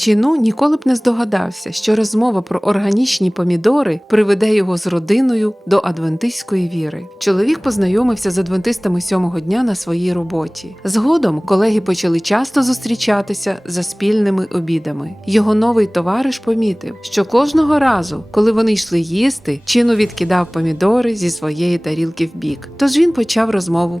Чіну ніколи б не здогадався, що розмова про органічні помідори приведе його з родиною до адвентистської віри. Чоловік познайомився з адвентистами сьомого дня на своїй роботі. Згодом колеги почали часто зустрічатися за спільними обідами. Його новий товариш помітив, що кожного разу, коли вони йшли їсти, чину відкидав помідори зі своєї тарілки в бік. Тож він почав розмову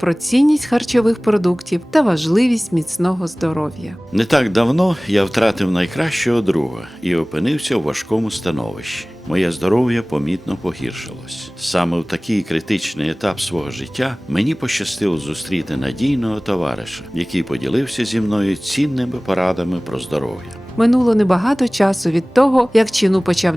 про цінність харчових продуктів та важливість міцного здоров'я. Не так давно я втратив найкращого друга і опинився у важкому становищі. Моє здоров'я помітно погіршилось. Саме в такий критичний етап свого життя мені пощастило зустріти надійного товариша, який поділився зі мною цінними порадами про здоров'я. Минуло небагато часу від того, як Чіну почав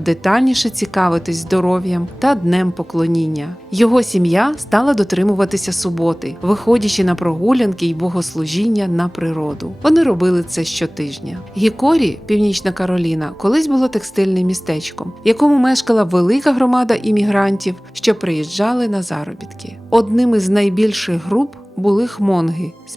детальніше цікавитись здоров'ям та днем поклоніння. Його сім'я стала дотримуватися суботи, виходячи на прогулянки й богослужіння на природу. Вони робили це щотижня. Гікорі, Північна Кароліна, колись було текстильним містечком, в якому мешкала велика громада іммігрантів, що приїжджали на заробітки. Одним із найбільших груп були хмонги з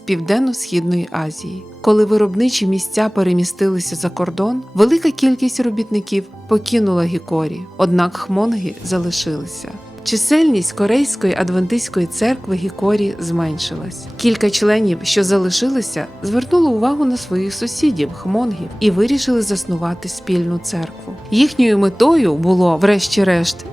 південно-східної Азії. Коли виробничі місця перемістилися за кордон, велика кількість робітників покинула Гікорі, однак хмонги залишилися. Чисельність Корейської адвентистської церкви Гікорі зменшилась. Кілька членів, що залишилися, звернули увагу на своїх сусідів, хмонгів, і вирішили заснувати спільну церкву. Їхньою метою було, врешті-решт,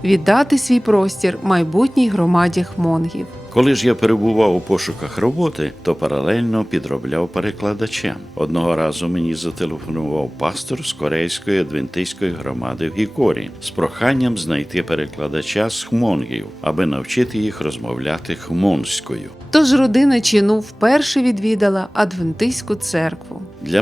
віддати свій простір майбутній громаді хмонгів. Коли ж я перебував у пошуках роботи, то паралельно підробляв перекладачем. Одного разу мені зателефонував пастор з корейської адвентистської громади в Гікорі з проханням знайти перекладача з хмонгів, аби навчити їх розмовляти хмонською. Тож родина чину вперше відвідала адвентистську церкву. Для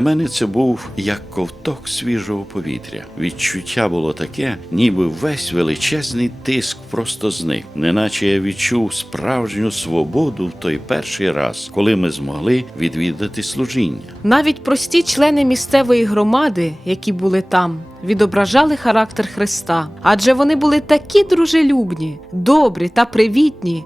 мене це був як ковток свіжого повітря. Відчуття було таке, ніби весь величезний тиск просто зник, неначе я відчув справжню свободу в той перший раз, коли ми змогли відвідати служіння. Навіть прості члени місцевої громади, які були там, відображали характер Христа, адже вони були такі дружелюбні, добрі та привітні,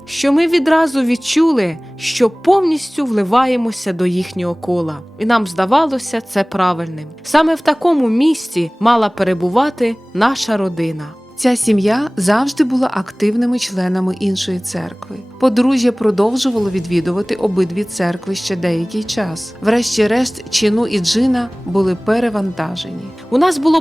що ми відразу відчули, що повністю вливаємося до їхнього кола, і нам здавалося це правильним. Саме в такому місці мала перебувати наша родина. Ця сім'я завжди була активними членами іншої церкви. Подружжя продовжувало відвідувати обидві церкви ще деякий час. Врешті-решт, Чіну і Джина були перевантажені. У нас було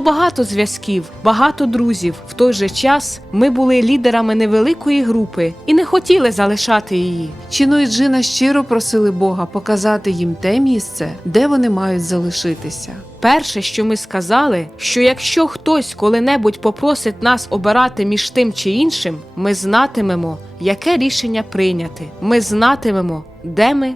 багато зв'язків, багато друзів. В той же час ми були лідерами невеликої групи і не хотіли залишати її. Чіну і Джина щиро просили Бога показати їм те місце, де вони мають залишитися. Перше, що ми сказали, що якщо хтось коли-небудь попросить нас обирати між тим чи іншим, ми знатимемо, яке рішення прийняти. Ми знатимемо, де ми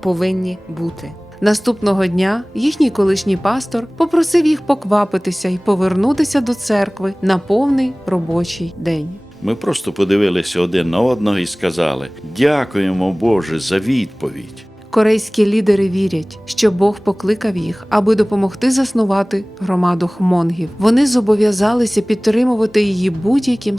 повинні бути. Наступного дня їхній колишній пастор попросив їх поквапитися і повернутися до церкви на повний робочий день. Ми просто подивилися один на одного і сказали: Дякуємо Боже за відповідь. Корейські лідери вірять, що Бог покликав їх, аби допомогти заснувати громаду хмонгів. Вони зобов'язалися підтримувати її будь-яким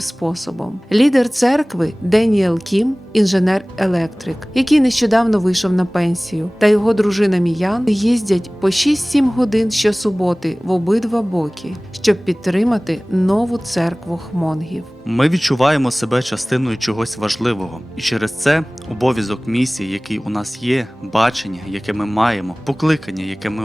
способом. Лідер церкви Деніел Кім, інженер-електрик, який нещодавно вийшов на пенсію, та його дружина Міян їздять по 6-7 годин щосуботи в обидва боки, щоб підтримати нову церкву хмонгів. Ми відчуваємо себе частиною чогось важливого, і через це обов'язок місії, який у нас є, бачення, яке ми маємо, покликання, яке ми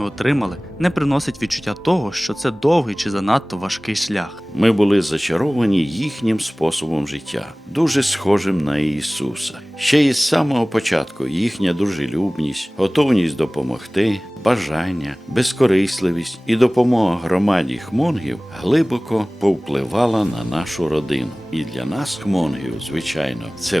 отримали, не приносить відчуття того, що це довгий чи занадто важкий шлях. Ми були зачаровані їхнім способом життя, дуже схожим на Ісуса. Ще із самого початку їхня дружелюбність, готовність допомогти, бажання, безкорисливість і допомога громаді хмонгів глибоко повпливала на нашу родину. І для нас, хмонгів, звичайно, це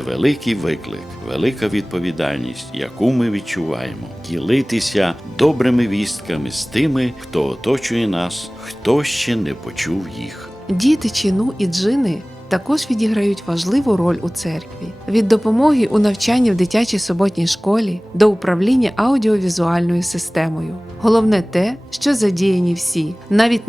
великий виклик, велика відповідальність, яку ми відчуваємо, ділитися добрими вістками з тими, хто оточує нас, хто ще не почув їх. Діти Чіну і Джини також відіграють важливу роль у церкві від допомоги у навчанні в дитячій суботній школі до управління аудіовізуальною системою. Головне те, що задіяні всі, навіть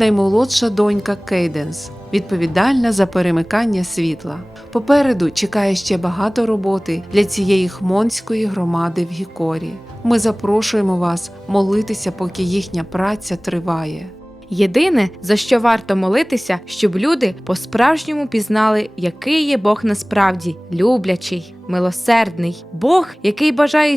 наймолодша донька Кейденс, відповідальна за перемикання світла. Попереду чекає ще багато роботи для цієї хмонської громади в Гікорі. Ми запрошуємо вас молитися, поки їхня праця триває. Єдине, за що варто молитися, щоб люди по-справжньому пізнали, який є Бог насправді люблячий, милосердний, Бог, який бажає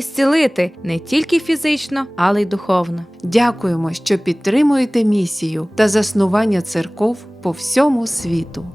зцілити не тільки фізично, але й духовно. Дякуємо, що підтримуєте місію та заснування церков по всьому світу.